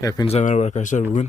Hepinize merhaba arkadaşlar. Bugün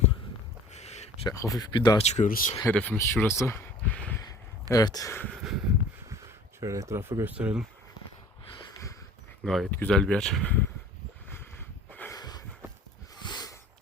şey, hafif bir dağa çıkıyoruz. Hedefimiz şurası. Evet. Şöyle etrafı gösterelim. Gayet güzel bir yer.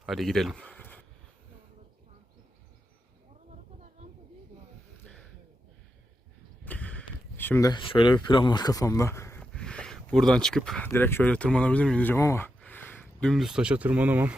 Hadi gidelim. Şimdi şöyle bir plan var kafamda. Buradan çıkıp direkt şöyle tırmanabilir miyim diyeceğim ama dümdüz taşa tırmanamam.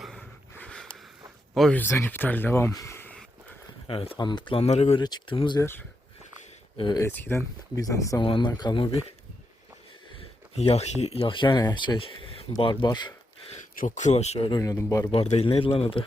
O yüzden iptal devam. Evet anlatılanlara göre çıktığımız yer e, eskiden Bizans zamanından kalma bir Yahya, Yahya ne şey barbar. Çok kılaç öyle oynadım barbar değil neydi lan adı?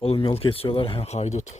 Oğlum yol kesiyorlar ha, haydut.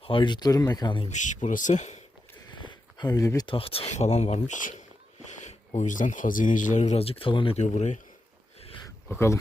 Haydutların mekanıymış burası. Öyle bir taht falan varmış. O yüzden hazineciler birazcık talan ediyor burayı. Bakalım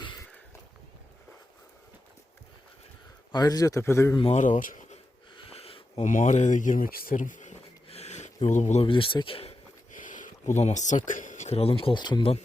Ayrıca tepede bir mağara var. O mağaraya da girmek isterim. Yolu bulabilirsek. Bulamazsak kralın koltuğundan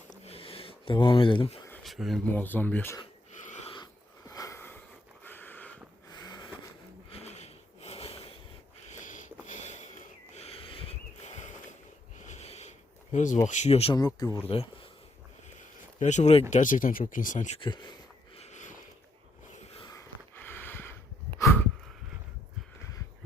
devam edelim. Şöyle muazzam bir yer. Biraz vahşi yaşam yok ki burada ya. Gerçi buraya gerçekten çok insan çıkıyor.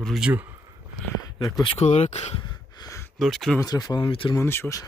Yorucu. Yaklaşık olarak 4 kilometre falan bir tırmanış var.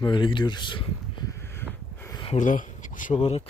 Böyle gidiyoruz. Burada kuş olarak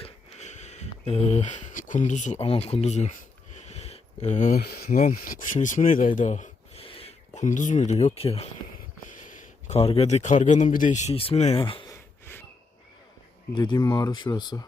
e, kunduz aman kunduz diyorum. E, lan kuşun ismi neydi Ayda? Kunduz muydu? Yok ya. Karga de, karganın bir değişik ismi ne ya? Dediğim mağara şurası.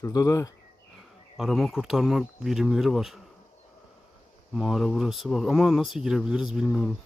Şurada da arama kurtarma birimleri var. Mağara burası bak ama nasıl girebiliriz bilmiyorum.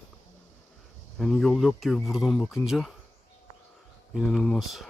Yani yol yok gibi buradan bakınca. İnanılmaz.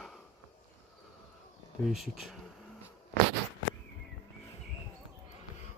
Değişik.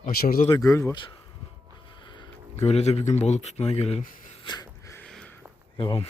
Aşağıda da göl var. Göle de bir gün balık tutmaya gelelim. Devam.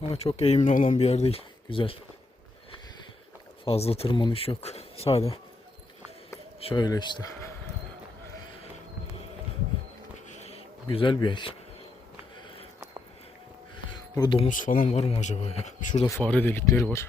Ama çok eğimli olan bir yer değil. Güzel. Fazla tırmanış yok. Sade. Şöyle işte. Güzel bir yer. Burada domuz falan var mı acaba ya? Şurada fare delikleri var.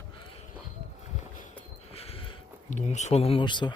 Domuz falan varsa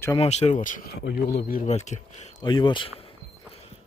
çam ağaçları var. Ayı olabilir belki. Ayı var.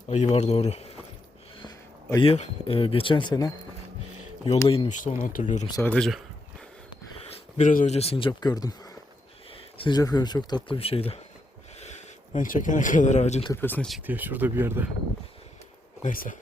Ayı var doğru. Ayı e, geçen sene yola inmişti onu hatırlıyorum sadece. Biraz önce sincap gördüm. Sincap gördüm çok tatlı bir şeydi. Ben çekene kadar ağacın tepesine çıktı ya şurada bir yerde. Neyse.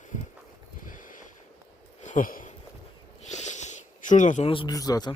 Hah. Şuradan sonrası düz zaten.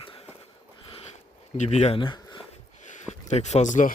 Gibi yani. Pek fazla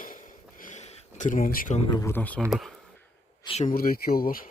tırmanış kalmıyor buradan sonra. Şimdi burada iki yol var.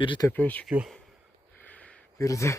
Biri tepeye çıkıyor. Biri de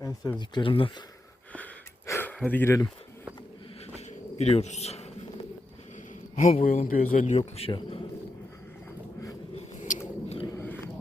en sevdiklerimden. Hadi girelim. Gidiyoruz. Ama bu yolun bir özelliği yokmuş ya.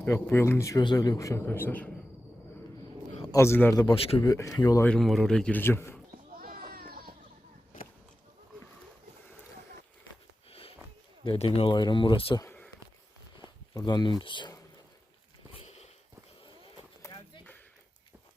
Yok bu yolun hiçbir özelliği yokmuş arkadaşlar. Az ileride başka bir yol ayrımı var oraya gireceğim. Dediğim yol ayrımı burası. Oradan dümdüz.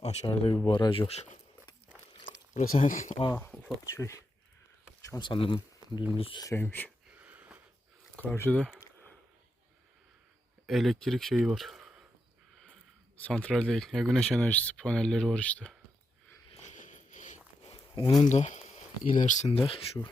Aşağıda bir baraj var. Burası aa ufak şey. Çam sandım dümdüz şeymiş. Karşıda elektrik şeyi var. Santral değil. Ya güneş enerjisi panelleri var işte. Onun da ilerisinde şu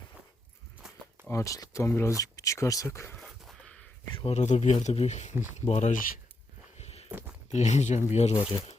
ağaçlıktan birazcık bir çıkarsak şu arada bir yerde bir baraj diyemeyeceğim bir yer var ya.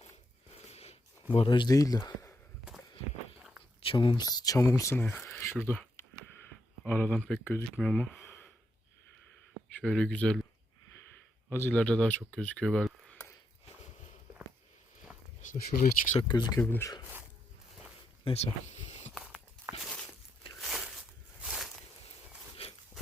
Baraj değil de çamımsı, çamımsı ne? Şurada. Aradan pek gözükmüyor ama. Şöyle güzel. Az ileride daha çok gözüküyor galiba. İşte şuraya çıksak gözükebilir. Neyse.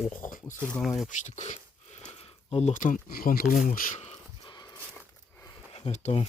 Oh ısırdana yapıştık. Allah'tan pantolon var. Evet tamam.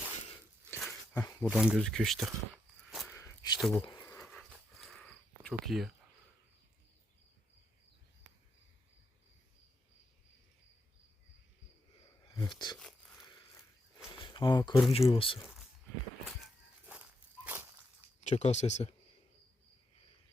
Heh, buradan gözüküyor işte. İşte bu. Çok iyi. Evet. Aa karınca yuvası. Çakal sesi.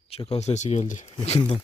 Çakal sesi geldi yakından.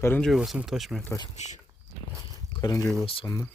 Karınca yuvası mı taş mı? Taşmış. Karınca yuvası sandım.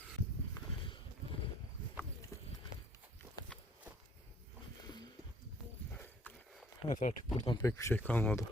Evet artık buradan pek bir şey kalmadı.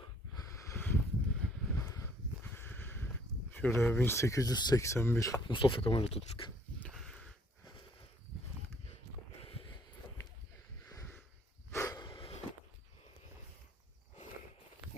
Şuraya 1881 Mustafa Kemal Atatürk.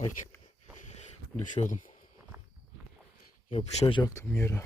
Ay düşüyordum. Yapışacaktım yere.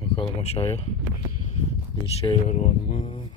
Bakalım aşağıya. Bir şeyler var mı?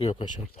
Su yok aşağıda.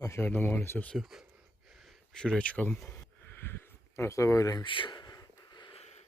Aşağıda maalesef su yok. Şuraya çıkalım. Burası da böyleymiş.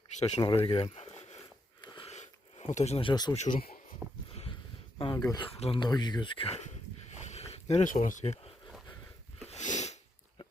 İşte şimdi oraya gidelim. O taşın aşağısı uçurum. Aa gör. Buradan daha iyi gözüküyor. Neresi orası ya?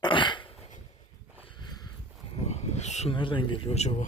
Su nereden geliyor acaba?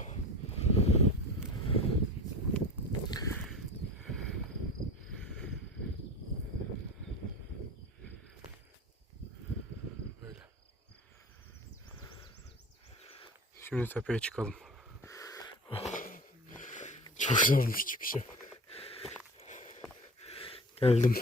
Şimdi tepeye çıkalım. Oh. Çok zormuş çıkışı. Geldim.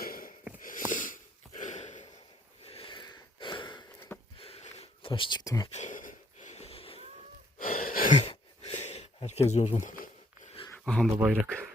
Taş çıktım hep. Herkes yorgun. Aha da bayrak.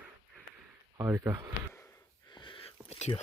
Harika. Bitiyor.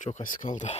Çok az kaldı.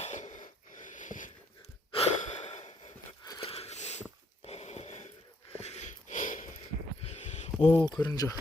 Oo karınca.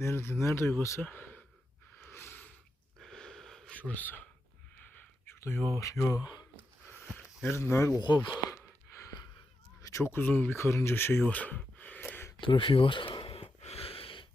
Nerede? Nerede yuvası? Şurası. Şurada yuva var. Yuva. Nerede? Nerede? Oha. Çok uzun bir karınca şeyi var. Trafiği var.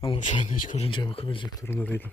Ama şu anda hiç karıncaya bakabilecek durumda değilim.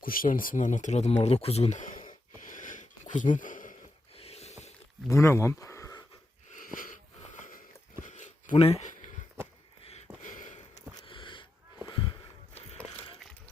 Kuşların isimlerini hatırladım orada kuzgun. Kuzgun. Bu ne lan? Bu ne?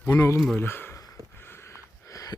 Bu ne oğlum böyle?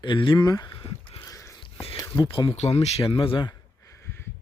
Elliyim mi? Bu pamuklanmış yenmez ha.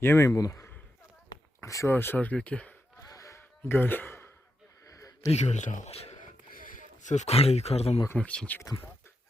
Yemeyin bunu. Şu aşağıdaki göl. Bir göl daha var. Sırf kare yukarıdan bakmak için çıktım.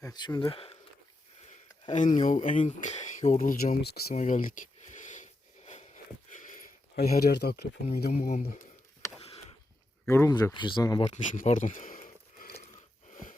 Evet şimdi en yo en yorulacağımız kısma geldik. Ay her yerde akrep var midem bulandı. Yorulmayacakmışız lan abartmışım pardon.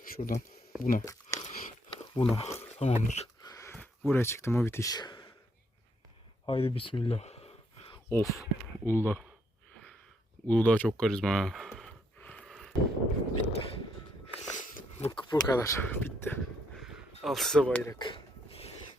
Şuradan buna. Buna. Tamamdır. Buraya çıktım o bitiş. Haydi bismillah. Of. Uludağ. Uludağ çok karizma ha. Bitti. Bu, bu kadar. Bitti. Al size bayrak.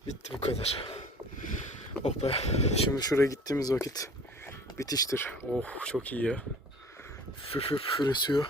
Bitti bu kadar. Oh be. Şimdi şuraya gittiğimiz vakit bitiştir. Oh çok iyi ya. Für für für esiyor.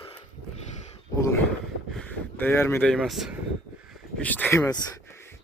Oğlum değer mi değmez. Hiç değmez.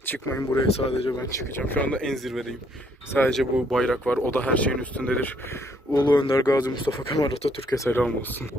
Çıkmayın buraya sadece ben çıkacağım. Şu anda en zirvedeyim. Sadece bu bayrak var. O da her şeyin üstündedir. Ulu Önder Gazi Mustafa Kemal Atatürk'e selam olsun.